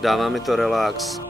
dává mi to relax.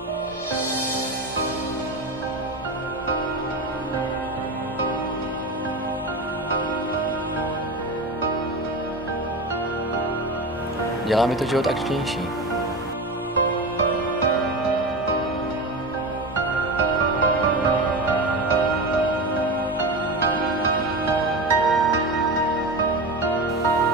Dělá mi to život akčnější.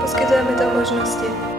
Poskytuje mi to možnosti.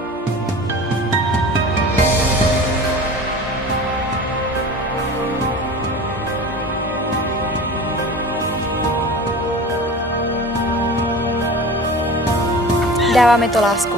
Dává mi to lásku.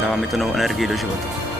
Dává mi to novou energii do života.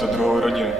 та другої родини.